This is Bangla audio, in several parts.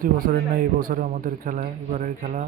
প্রতি বছরের নয় এই বছরে আমাদের খেলা এবারের খেলা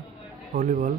ভলিবল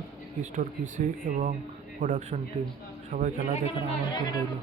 স্টোর কৃষি এবং প্রোডাকশন টিম। সবাই খেলা দেখার আমন্ত্রণ রইল।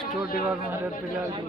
স্টোর ডিপার্টমেন্টের প্লেয়ারগুলো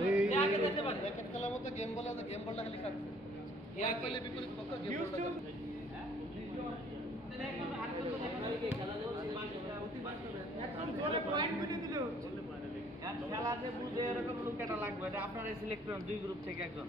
খেলা যে বুঝে এরকম লোক একটা লাগবে এটা আপনারা সিলেক্ট করেন দুই গ্রুপ থেকে একজন।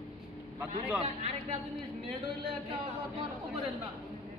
বা দুজন? আরেকটা জিনিস নেট হইলে একটা তর্ক করেন না।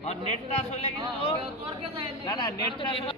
আর নেটটা আসলে কিন্তু না না নেটটা আসলে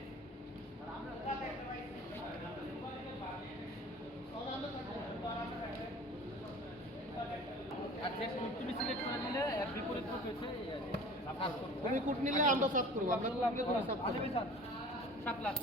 আর যে কোড তুমি সিলেক্ট করে নিলে এর বিপরীত পক্ষ হচ্ছে এই আর কি। তুমি কুট নিলে আমরা সাফ করব আমরা সাত লাখ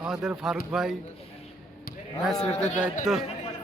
আমাদের ফারুক ভাই ম্যাচ রেফের দায়িত্ব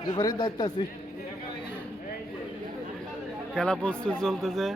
রেফারির দায়িত্ব আছে খেলা প্রস্তুত চলতেছে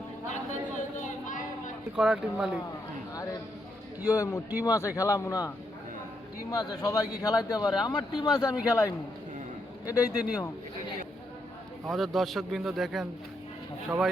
করা টিম মালিক? আরে কি হয় টিম আছে খেলামু না। টিম আছে সবাই কি খেলাইতে পারে। আমার টিম আছে আমি খেলাইমু। এটাই তো নিয়ম। আমাদের দর্শকবৃন্দ দেখেন সবাই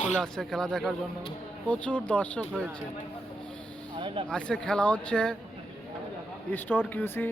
চলে আসছে খেলা দেখার জন্য। প্রচুর দর্শক হয়েছে। আজকে খেলা হচ্ছে স্টোর কিউসি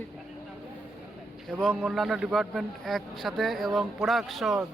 এবং অন্যান্য ডিপার্টমেন্ট একসাথে এবং প্রোডাকশন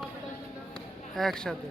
একসাথে।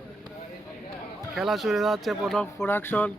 খেলা শুরু যাচ্ছে প্রথম প্রোডাকশন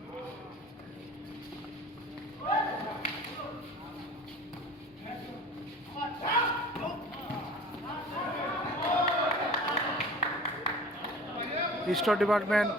স্টোর ডিপার্টমেন্ট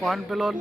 পয়েন্ট পেলন।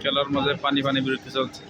খেলার মাঝে পানি পানি বিরতি চলছে।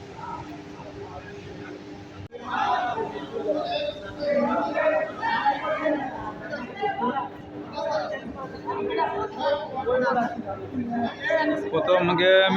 প্রথম গেম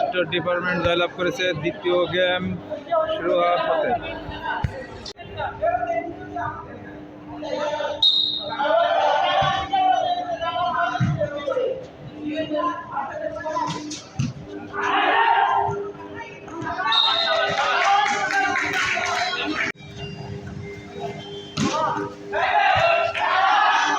স্টোর ডিপার্টমেন্ট জয়লাভ করেছে, দ্বিতীয় গেম শুরু হওয়ার পথে।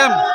গেম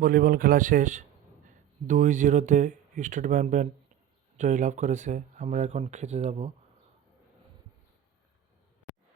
ভলিবল খেলা শেষ। দুই জিরোতে স্টেট ব্যান্ড ব্যান্ড জয়লাভ করেছে। আমরা এখন খেতে যাব।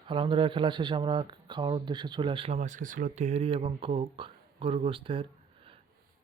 আলহামদুলিল্লাহ, খেলা শেষে। আমরা খাওয়ার উদ্দেশ্যে চলে আসলাম। আজকে ছিল তেহেরি এবং কোক গরু গোস্তের।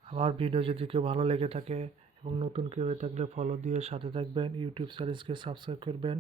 আমার ভিডিও যদি কেউ ভালো লেগে থাকে এবং নতুন কেউ হয়ে থাকলে ফলো দিয়ে সাথে থাকবেন ইউটিউব চ্যানেলকে সাবস্ক্রাইব করবেন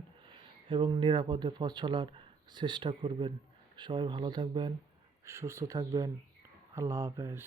এবং নিরাপদে পথ চলার চেষ্টা করবেন। সবাই ভালো থাকবেন, সুস্থ থাকবেন। আল্লাহ হাফেজ।